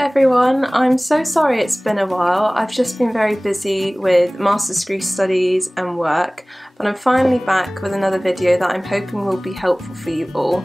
everyone, I'm so sorry it's been a while. I've just been very busy with master's degree studies and work, but I'm finally back with another video that I'm hoping will be helpful for you all.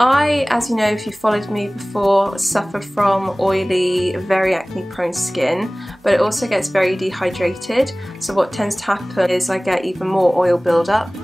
I, as you know if you followed me before, suffer from oily, very acne prone skin, but it also gets very dehydrated, so what tends to happen is I get even more oil buildup.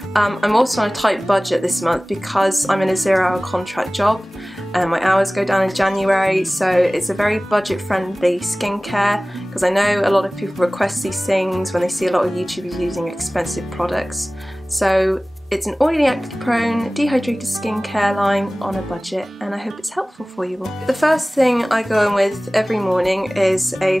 Um, I'm also on a tight budget this month because I'm in a zero hour contract job and my hours go down in January so it's a very budget friendly skincare because I know a lot of people request these things when they see a lot of YouTubers using expensive products. So it's an oily acne prone dehydrated skincare line on a budget and I hope it's helpful for you all. The first thing I go in with every morning is a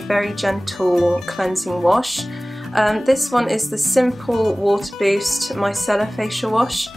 very gentle cleansing wash um, this one is the Simple Water Boost Micellar Facial Wash.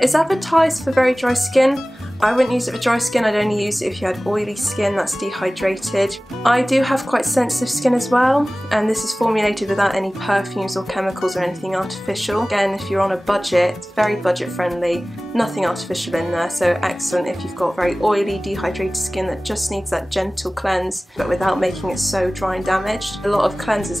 It's advertised for very dry skin. I wouldn't use it for dry skin, I'd only use it if you had oily skin that's dehydrated. I do have quite sensitive skin as well, and this is formulated without any perfumes or chemicals or anything artificial. Again, if you're on a budget, it's very budget friendly, nothing artificial in there, so excellent if you've got very oily, dehydrated skin that just needs that gentle cleanse, but without making it so dry and damaged. A lot of cleansers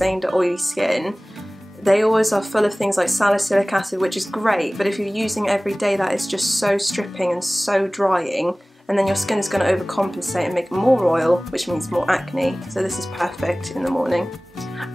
aimed at oily skin they always are full of things like salicylic acid, which is great, but if you're using every day, that is just so stripping and so drying, and then your skin is going to overcompensate and make more oil, which means more acne. So this is perfect in the morning.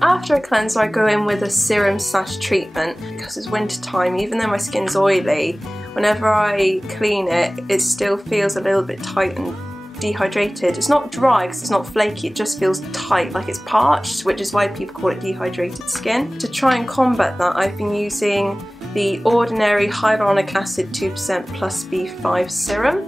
After a cleanser, I go in with a serum slash treatment because it's winter time. Even though my skin's oily, whenever I clean it, it still feels a little bit tight and dehydrated. It's not dry because it's not flaky, it just feels tight, like it's parched, which is why people call it dehydrated skin. To try and combat that, I've been using the Ordinary Hyaluronic Acid 2% plus B5 serum.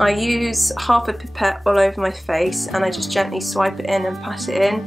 I use half a pipette all over my face and I just gently swipe it in and pat it in.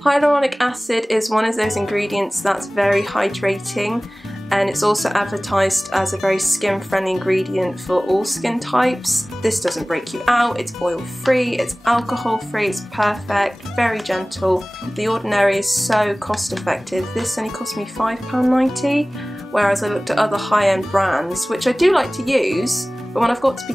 Hyaluronic acid is one of those ingredients that's very hydrating and it's also advertised as a very skin friendly ingredient for all skin types. This doesn't break you out, it's oil free, it's alcohol free, it's perfect, very gentle. The Ordinary is so cost effective. This only cost me £5.90 whereas I looked at other high-end brands which I do like to use but when I've got to be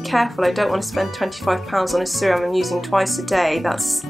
careful I don't want to spend £25 on a serum I'm using twice a day that's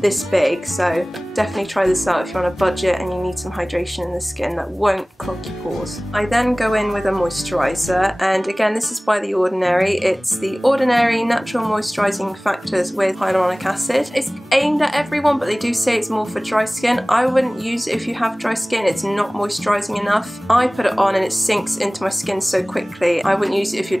this big so definitely try this out if you're on a budget and you need some hydration in the skin that won't clog your pores. I then go in with a moisturiser and again this is by The Ordinary. It's the Ordinary Natural Moisturising Factors with Hyaluronic Acid. It's aimed at everyone but they do say it's more for dry skin. I wouldn't use it if you have dry skin, it's not moisturising enough. I put it on and it sinks into my skin so quickly. I wouldn't use it if you're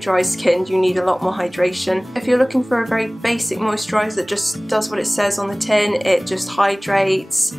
dry skinned, you need a lot more hydration. If you're looking for a very basic moisturiser that just does what it says on the tin, it just hydrates,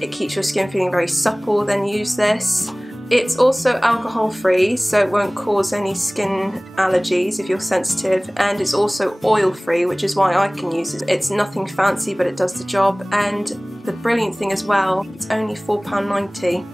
it keeps your skin feeling very supple, then use this. It's also alcohol free so it won't cause any skin allergies if you're sensitive and it's also oil free which is why I can use it. It's nothing fancy but it does the job and the brilliant thing as well, it's only £4.90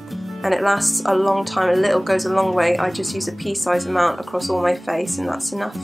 and it lasts a long time. A little goes a long way. I just use a pea size amount across all my face and that's enough.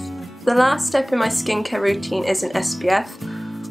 The last step in my skincare routine is an SPF.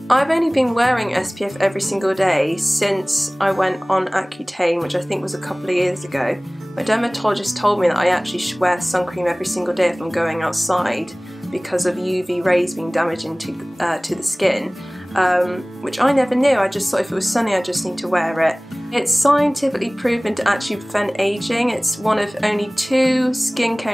I've only been wearing SPF every single day since I went on Accutane, which I think was a couple of years ago. My dermatologist told me that I actually should wear sun cream every single day if I'm going outside because of UV rays being damaging to, uh, to the skin, um, which I never knew. I just thought if it was sunny I just need to wear it. It's scientifically proven to actually prevent aging. It's one of only two skincare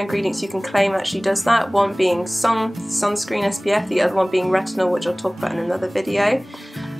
ingredients you can claim actually does that, one being sun, sunscreen SPF, the other one being retinol, which I'll talk about in another video.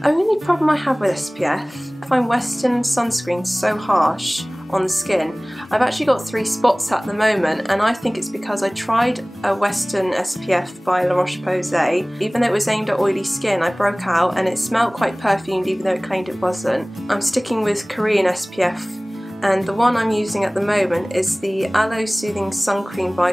Only problem I have with SPF, I find Western sunscreen so harsh on the skin. I've actually got three spots at the moment and I think it's because I tried a Western SPF by La Roche-Posay. Even though it was aimed at oily skin, I broke out and it smelled quite perfumed even though it claimed it wasn't. I'm sticking with Korean SPF and the one I'm using at the moment is the Aloe Soothing Sun Cream by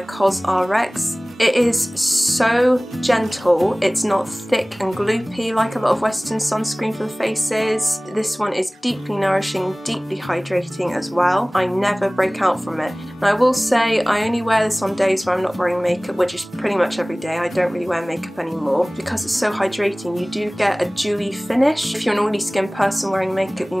COSRX. It is so gentle, it's not thick and gloopy like a lot of western sunscreen for the faces. This one is deeply nourishing, deeply hydrating as well. I never break out from it. And I will say I only wear this on days where I'm not wearing makeup, which is pretty much every day. I don't really wear makeup anymore. Because it's so hydrating, you do get a dewy finish. If you're an oily skin person wearing makeup, you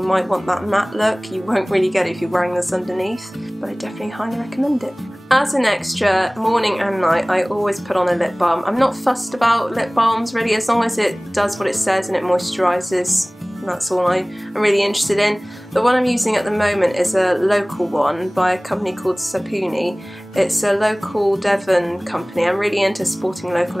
might want that matte look. You won't really get it if you're wearing this underneath, but I definitely highly recommend it. As an extra, morning and night, I always put on a lip balm. I'm not fussed about lip balms really, as long as it does what it says and it moisturises. That's all I, am really interested in. The one I'm using at the moment is a local one by a company called Sapuni. It's a local Devon company. I'm really into supporting local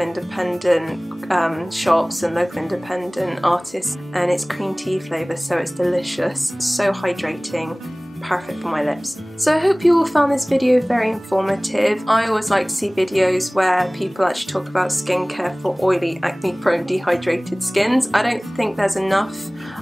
independent um, shops and local independent artists and it's cream tea flavour so it's delicious, so hydrating perfect for my lips. So I hope you all found this video very informative. I always like to see videos where people actually talk about skincare for oily, acne prone, dehydrated skins. I don't think there's enough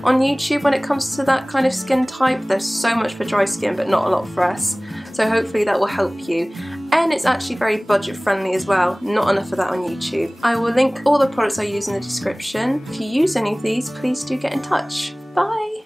on YouTube when it comes to that kind of skin type. There's so much for dry skin but not a lot for us. So hopefully that will help you. And it's actually very budget friendly as well, not enough of that on YouTube. I will link all the products I use in the description. If you use any of these, please do get in touch. Bye!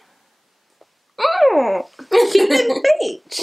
The beach.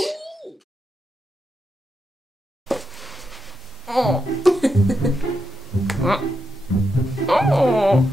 Oh. oh.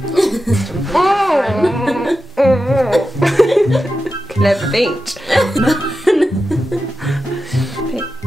oh. Clever beach.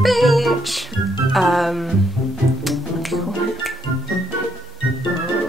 beach. Um.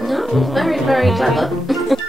No, very, very clever.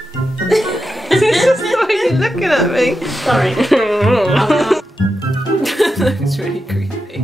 it's just the way you're looking at me. Sorry. That's really creepy.